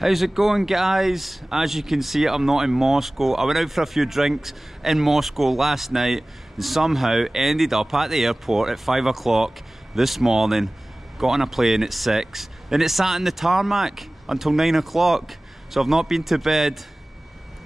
How's it going guys? As you can see I'm not in Moscow. I went out for a few drinks in Moscow last night and somehow ended up at the airport at 5 o'clock this morning. Got on a plane at 6. Then it sat in the tarmac until 9 o'clock. So I've not been to bed.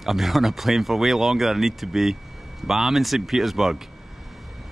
I've been on a plane for way longer than I need to be. But I'm in St. Petersburg.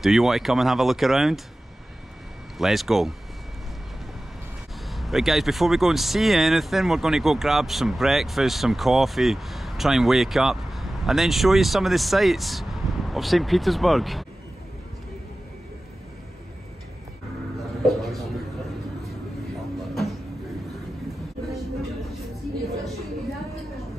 Do you want to come and have a look around? Let's go. Right guys, before we go and see anything, we're going to go grab some breakfast, some coffee, try and wake up, and then show you some of the sights of St. Petersburg.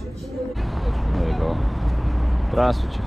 There you go. Здравствуйте.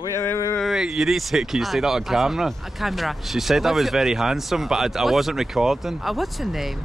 Wait, wait, wait, wait, wait. You need to say, can you say that on camera? A camera. She said I What's was your- very handsome, but I, I What's- wasn't recording. Uh, what's your name?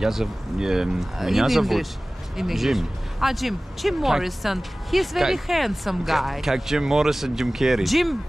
Я зов... um, Uh, Меня in зовут English. In English. Jim. Ah, Jim. Jim Morrison. He's very Как- handsome guy. Как Jim Morrison, Jim Carrey. Jim.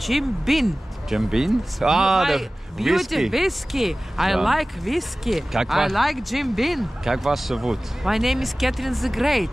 Jim Bean. Jim Beans? Ah, the whiskey. whiskey. I like whiskey. I like Jim Beam. Как вас зовут? My name is Catherine the Great.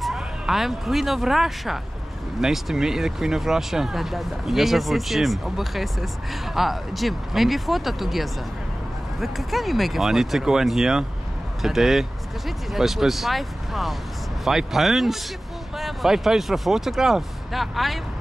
I'm Queen of Russia. Nice to meet you, the Queen of Russia. Да, да, да. Меня зовут Jim. Yes, maybe um, photo together. Can you make a photo? need to go in here today. Скажите, 5 pounds. 5 pounds? 5 pounds for a photograph? Да, I'm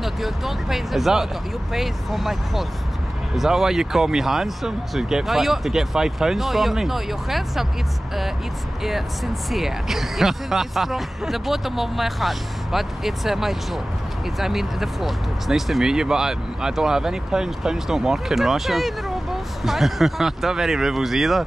no, you don't pay the Is that- photo. You pay for my cost. Is that why you call me handsome? To get No, to get five pounds No, from you, me? no, you're handsome. It's uh, it's uh, sincere. It's, it's from the bottom of my heart. But it's uh, my job. It's I mean the photo. It's nice to meet you, but I, I don't have any pounds. Pounds don't work in Russia. Rubles. I don't have any rubles either.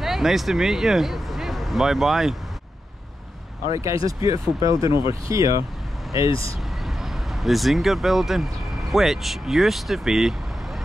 Nice. Nice to meet you. Bye bye. Alright guys, this beautiful building over here is the Zinger building, which used to be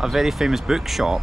a very famous bookshop,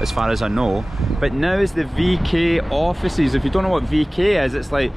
as far as I know, but now is the VK offices. If you don't know what VK is, it's like,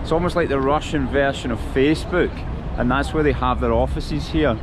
it's almost like the Russian version of Facebook, and that's where they have their offices here.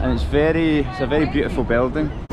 And it's very, it's a very beautiful building.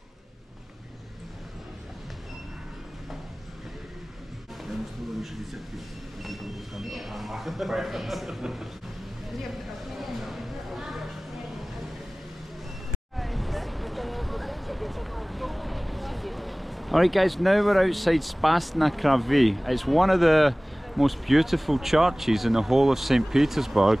Alright guys, now we're outside Spasna Kravi. It's one of the most beautiful churches in the whole of St. Petersburg.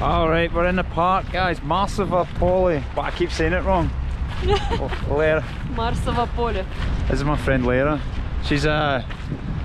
All right, we're in the park, guys. Massive Polly, but I keep saying it wrong. oh, Lera. Marsova Polly. This is my friend Lera. She's uh,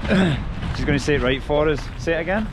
she's going to say it right for us. Say it again.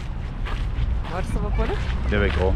Marsova Polly. There we go.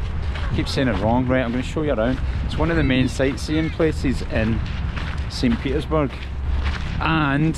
Keep saying it wrong, right? I'm going to show you around. It's one of the main sightseeing places in St. Petersburg, and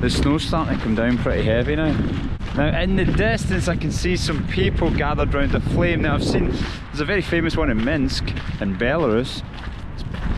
the snow's starting to come down pretty heavy now. Now in the distance I can see some people gathered around a flame. Now I've seen, there's a very famous one in Minsk in Belarus.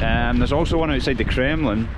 Um, there's also one outside the Kremlin.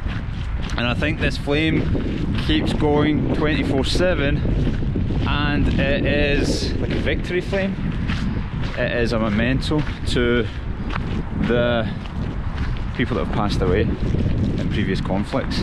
And I think this flame keeps going 24-7 and it is like a victory flame. It is a memento to the people that have passed away in previous conflicts.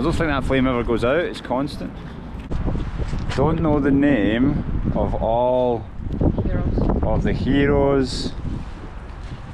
I don't think that flame ever goes out, it's constant. Don't know the name of all Heroes of the heroes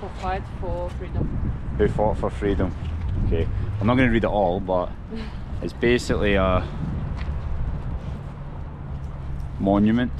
who fight for freedom. who fought for freedom. Okay, I'm not going to read it all, but it's basically a monument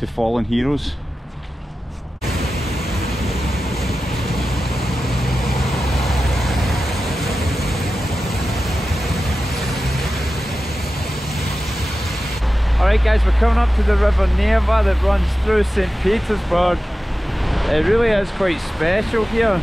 to fallen heroes. Alright guys, we're coming up to the River Neva that runs through St. Petersburg. It really is quite special here.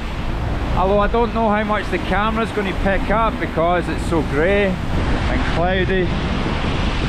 Although I don't know how much the camera's going to pick up because it's so grey and cloudy.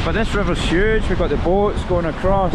But this river's huge, we've got the boats going across.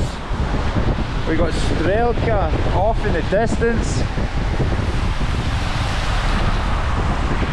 We've got Strelka off in the distance.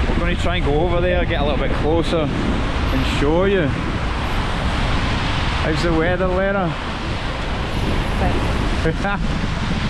We're going to try and go over there, get a little bit closer and show you. How's the weather, Lera?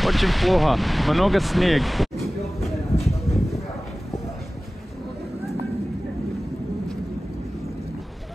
Очень плохо. Много снег.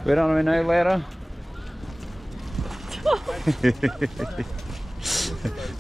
Where are we now, Lera?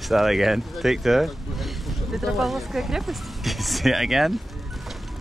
Start again. Take two. Петропавловская крепость? Say it again.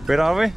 Where are we?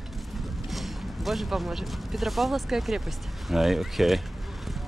Боже поможет. Петропавловская крепость. Right, okay.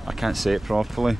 I can't say it properly.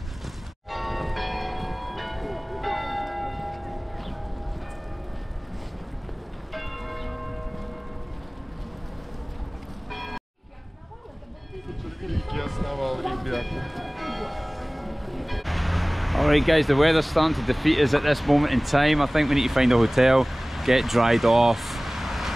Alright guys, the weather's starting to defeat us at this moment in time. I think we need to find a hotel, get dried off,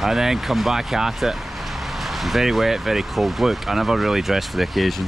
and then come back at it. Very wet, very cold. Look, I never really dressed for the occasion.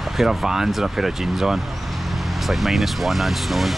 A pair of vans and a pair of jeans on. It's like minus one and snowing.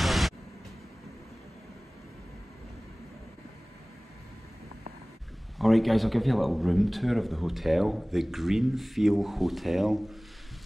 Alright guys, I'll give you a little room tour of the hotel. The Greenfield Hotel,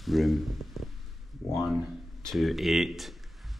room 128.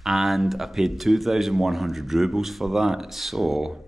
And I paid 2,100 rubles for that. So,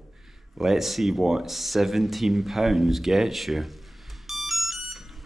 let's see what 17 pounds gets you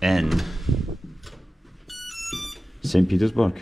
in St. Petersburg.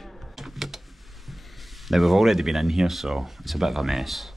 Now we've already been in here, so it's a bit of a mess.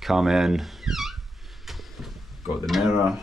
Come in, got the mirror,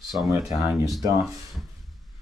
somewhere to hang your stuff,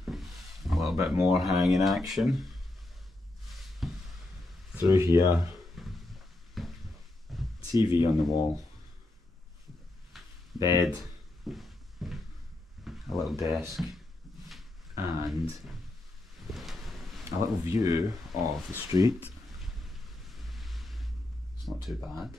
a little bit more hanging action. Through here, TV on the wall, bed, a little desk, and a little view of the street. It's not too bad.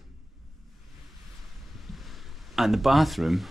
And the bathroom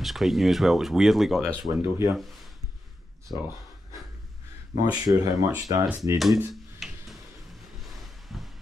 is quite new as well. It's weirdly got this window here. So, not sure how much that's needed.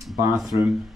Bathroom,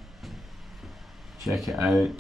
check it out.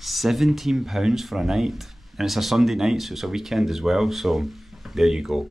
£17 for a night. And it's a Sunday night, so it's a weekend as well. So, there you go.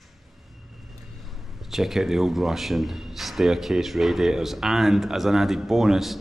Check out the old Russian staircase radiators, and as an added bonus,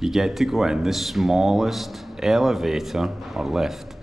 you get to go in the smallest elevator or lift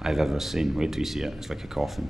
I've ever seen. Wait till you see it, it's like a coffin.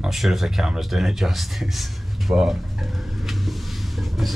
Not sure if the camera's doing it justice, but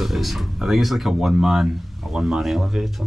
it's, I think it's like a one man a one man elevator.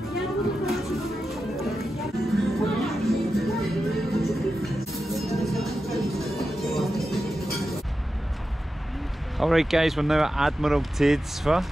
Alright guys, we're now at Admiral Admiraltadesva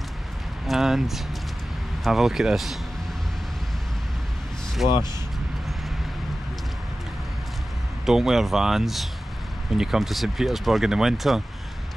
and have a look at this. Slush. Don't wear vans when you come to St Petersburg in the winter.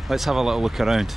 Let's have a little look around.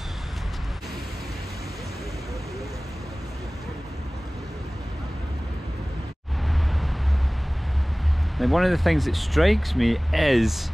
Now one of the things that strikes me is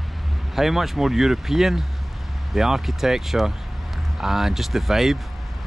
how much more European the architecture and just the vibe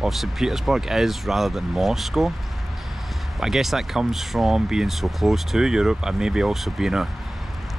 of St. Petersburg is rather than Moscow. But I guess that comes from being so close to Europe and maybe also being a,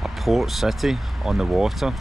a port city on the water.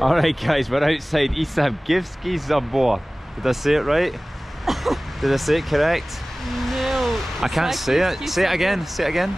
Alright guys, we're outside Isavgivsky Zabor. Did I say it right? Did I say it correct? I can't say it. Say it again, say it again.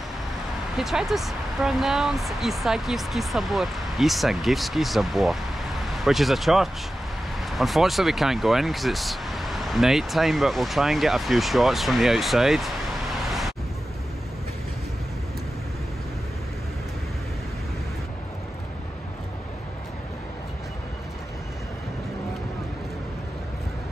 He tried to pronounce Isakivsky Sabor. Isagivsky Zabor, which is a church. Unfortunately, we can't go in because it's night time, but we'll try and get a few shots from the outside.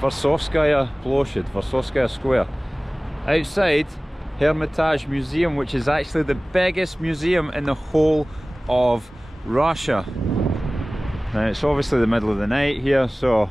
Varsovskaya Ploshad, Varsovskaya Square. Outside, Hermitage Museum, which is actually the biggest museum in the whole of Russia. Now it's obviously the middle of the night here, so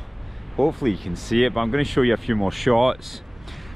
hopefully you can see it, but I'm going to show you a few more shots.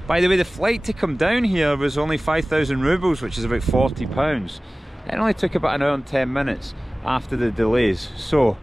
By the way, the flight to come down here was only 5,000 rubles, which is about 40 pounds. It only took about an hour and 10 minutes after the delays. So,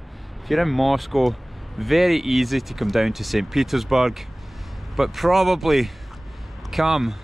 if you're in Moscow, very easy to come down to St. Petersburg, but probably come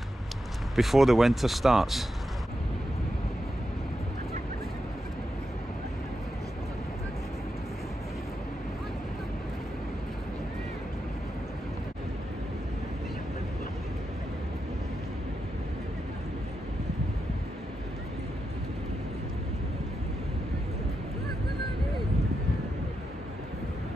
before the winter starts.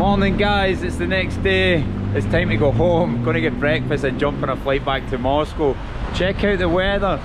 Morning guys, it's the next day. It's time to go home. Gonna get breakfast and jump on a flight back to Moscow. Check out the weather.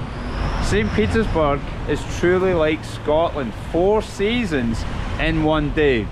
St. Petersburg is truly like Scotland. Four seasons in one day.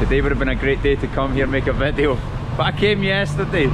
Today would have been a great day to come here make a video. But I came yesterday.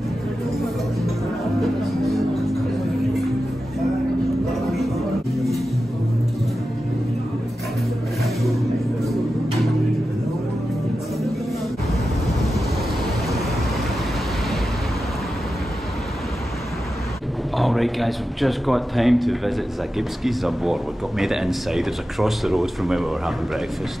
Alright guys, we've just got time to visit Zagibsky Zabor. We've got made it inside, it's across the road from where we were having breakfast.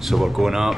So we're going up,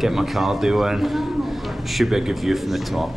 get my cardio in, should be a good view from the top.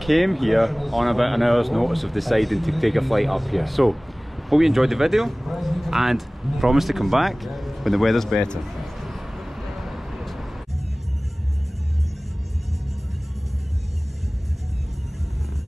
came here on about an hour's notice of deciding to take a flight up here. So, hope you enjoyed the video and promise to come back when the weather's better.